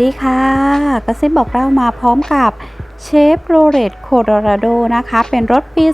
ดีค่ะกระซิบบอกเรามาพร้อมกับเชฟโรเลตโคโ o ราโดนะคะ เป็นรถปี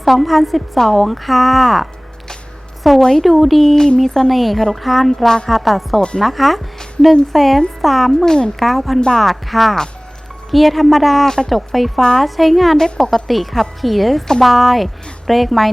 2012 ค่ะ สวยดูดีมีเสน่ห์ค่ะทุกท่าน ราคาตัดสดนะคะ 139,000 บาทค่ะ เกียร์ธรรมดากระจกไฟฟ้าใช้งานได้ปกติขับขี่ได้สบาย เลขไม่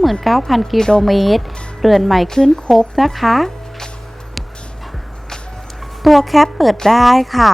159,000 กิโลเมตร เรือนใหม่ขึ้นครบนะคะ ตัวแคปเปิดได้ค่ะ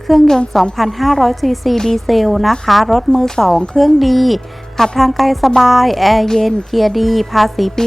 เครื่องยนต์ 2,500ซีซีดีเซลนะคะ รถมือ 2 เครื่องดี ขับทางไกลสบาย แอร์เย็น เกียร์ดี ภาษีปี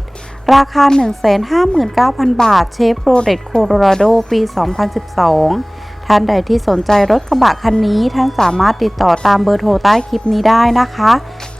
67 ราคา 159,000 บาท เชฟโรเลตโคโ o ราโด ปี 2012 ท่านใดที่สนใจรถกระบะคันนี้ ท่านสามารถติดต่อตามเบอร์โทรใต้คลิปนี้ได้นะคะ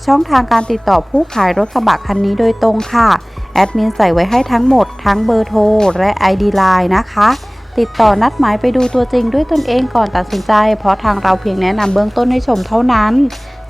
ช่องทางการติดต่อผู้ขายรถกระบะคันนี้โดยตรงค่ะแอดมินใส่ไว้ให้ทั้งหมดทั้งเบอร์โทรและ ID Line นะคะ ติดต่อนัดหมายไปดูตัวจริงด้วยตนเองก่อนตัดสินใจ เพราะทางเราเพียงแนะนำเบื้องต้นให้ชมเท่านั้น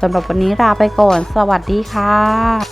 สำหรับวันนี้ลาไปก่อน สวัสดีค่ะ